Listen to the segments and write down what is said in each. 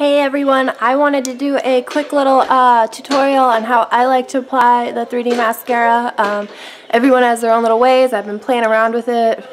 Hey everyone, I wanted to do a quick little uh, tutorial on how I like to apply the 3D mascara. Um, everyone has their own little ways. I've been playing around with it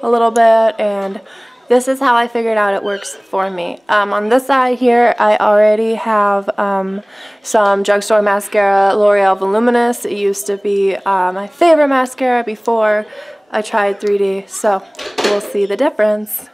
a little bit and this is how I figured out it works for me. Um, on this side here, I already have um, some drugstore mascara, L'Oreal Voluminous. It used to be uh, my favorite mascara before I tried 3D, so we'll see the difference.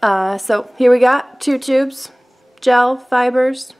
Uh, so here we got two tubes gel fibers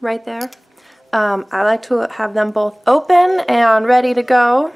right there. Um, I like to have them both open and ready to go.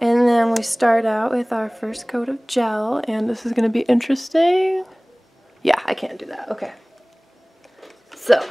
And then we start out with our first coat of gel, and this is going to be interesting. Yeah, I can't do that. Okay. So,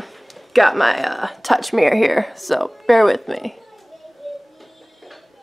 got my uh, touch mirror here, so bear with me.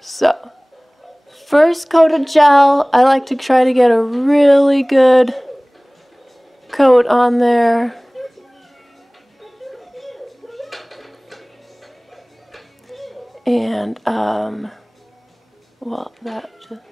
So, first coat of gel, I like to try to get a really good coat on there. And, um, well, that just...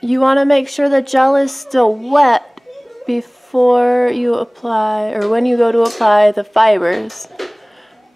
You want to make sure the gel is still wet before you apply, or when you go to apply the fibers,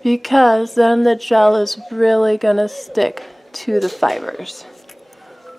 because then the gel is really going to stick to the fibers.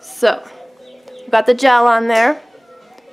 So, got the gel on there.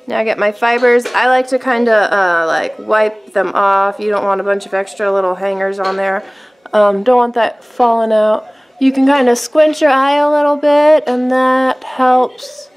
Now I get my fibers. I like to kind of uh, like wipe them off. You don't want a bunch of extra little hangers on there. Um, don't want that falling out. You can kind of squint your eye a little bit and that helps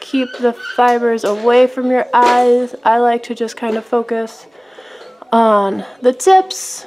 keep the fibers away from your eyes. I like to just kind of focus on the tips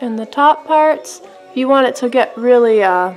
and the top parts. If you want it to get really uh,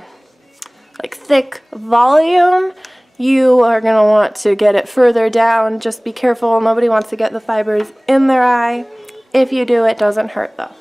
like thick volume, you are going to want to get it further down. Just be careful. Nobody wants to get the fibers in their eye. If you do, it doesn't hurt though.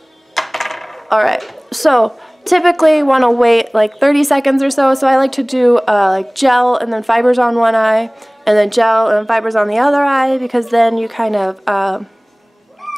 Alright, so typically want to wait like 30 seconds or so. So I like to do uh, like gel and then fibers on one eye and then gel and fibers on the other eye because then you kind of, uh,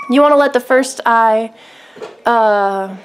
you want to let the first eye uh,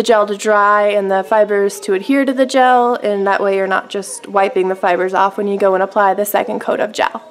the gel to dry and the fibers to adhere to the gel and that way you're not just wiping the fibers off when you go and apply the second coat of gel.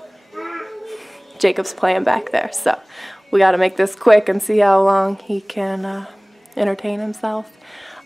Jacob's playing back there so we got to make this quick and see how long he can uh, entertain himself.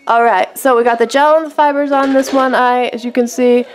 Alright, so we got the gel and the fibers on this one eye. As you can see,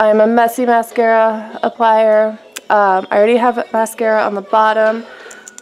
I'm a messy mascara applier. Um, I already have mascara on the bottom.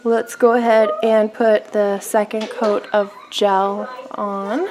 Let's go ahead and put the second coat of gel on.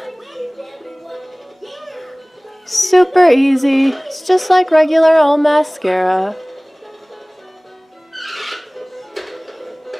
Super easy. It's just like regular old mascara.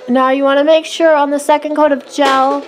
Now you want to make sure on the second coat of gel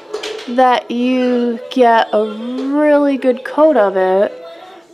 that you get a really good coat of it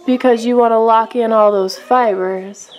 because you want to lock in all those fibers.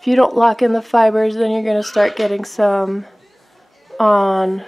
If you don't lock in the fibers then you're going to start getting some on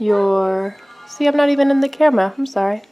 your, see I'm not even in the camera, I'm sorry,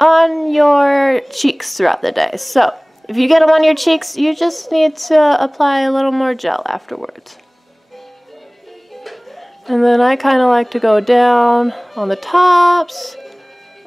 on your cheeks throughout the day. So if you get them on your cheeks, you just need to apply a little more gel afterwards. And then I kind of like to go down on the tops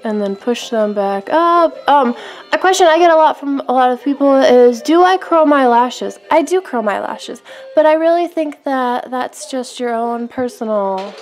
and then push them back up. Um, a question I get a lot from a lot of people is, do I curl my lashes? I do curl my lashes, but I really think that that's just your own personal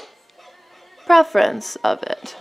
preference of it.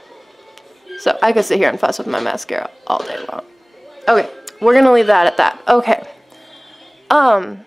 So I could sit here and fuss with my mascara all day long. Okay, we're gonna leave that at that. Okay. Um,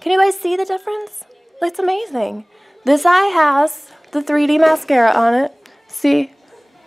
can you guys see the difference? It's amazing. This eye has the 3D mascara on it. See?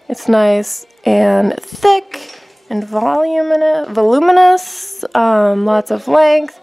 It's nice and thick and voluminous, voluminous, um, lots of length.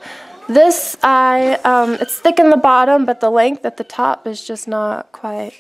This eye, um, it's thick in the bottom, but the length at the top is just not quite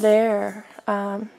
there. Um,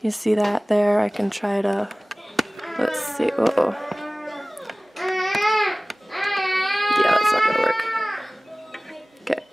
you see that there? I can try to, let's see, uh oh Yeah, that's not gonna work. Okay.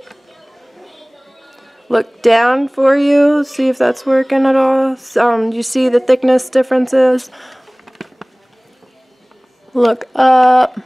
Look down for you, see if that's working at all. Um, you see the thickness differences? Look up.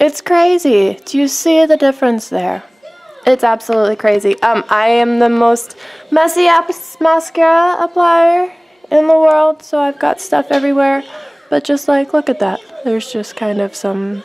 It's crazy. Do you see the difference there? It's absolutely crazy. Um, I am the most messy mascara applier in the world, so I've got stuff everywhere. But just like, look at that. There's just kind of some,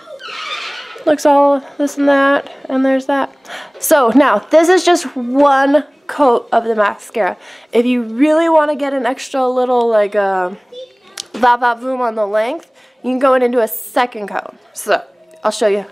looks all this and that, and there's that. So now, this is just one coat of the mascara. If you really want to get an extra little like uh, va va voom on the length, you can go in and do a second coat. So I'll show you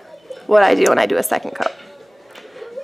what I do when I do a second coat.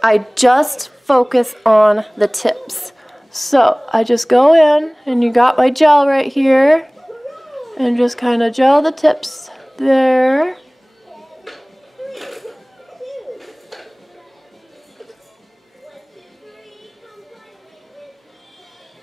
I just focus on the tips. So I just go in and you got my gel right here and just kind of gel the tips there.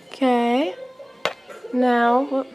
Okay. Now,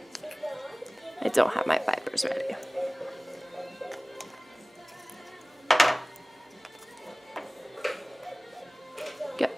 I don't have my fibers ready.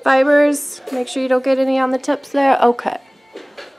Fibers. Make sure you don't get any on the tips there. Okay.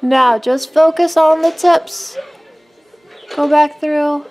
Now, just focus on the tips. Go back through.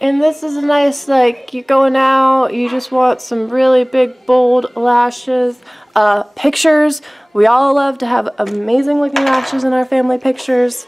And this is a nice, like, you're going out, you just want some really big, bold lashes. Uh, pictures. We all love to have amazing looking lashes in our family pictures.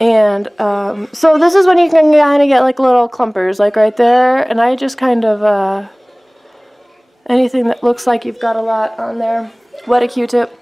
And um, so this is when you can kind of get like little clumpers, like right there. And I just kind of, uh, anything that looks like you've got a lot on there, wet a Q-tip.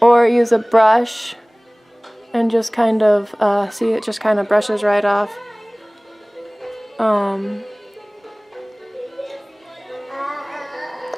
Or use a brush and just kind of, uh, see it just kind of brushes right off. Um,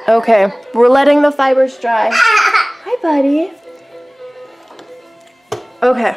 okay, we're letting the fibers dry. Hi, buddy. Okay,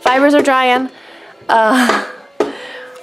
fibers are drying. Uh,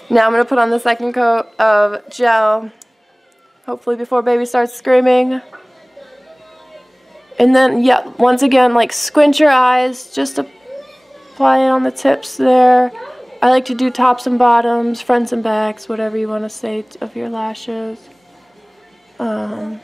now I'm going to put on the second coat of gel, hopefully before baby starts screaming. And then, yeah, once again, like squint your eyes, just apply it on the tips there. I like to do tops and bottoms, fronts and backs, whatever you want to say of your lashes. Um,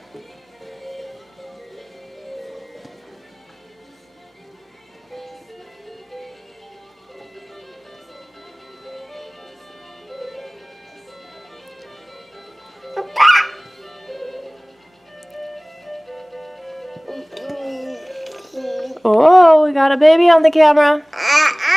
Oh, we got a baby on the camera.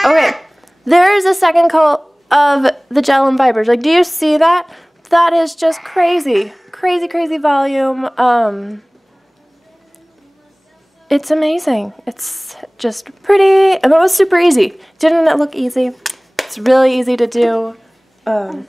Okay, there is a second coat of the gel and fibers. Like, do you see that? That is just crazy. Crazy, crazy volume. Um, it's amazing. It's just pretty. And it was super easy. Didn't it look easy? It's really easy to do. Um,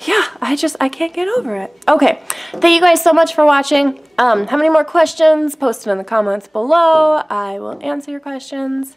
yeah, I just, I can't get over it. Okay, thank you guys so much for watching. Um, have any more questions? Post it in the comments below. I will answer your questions.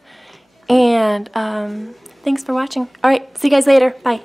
And um, thanks for watching. All right, see you guys later. Bye.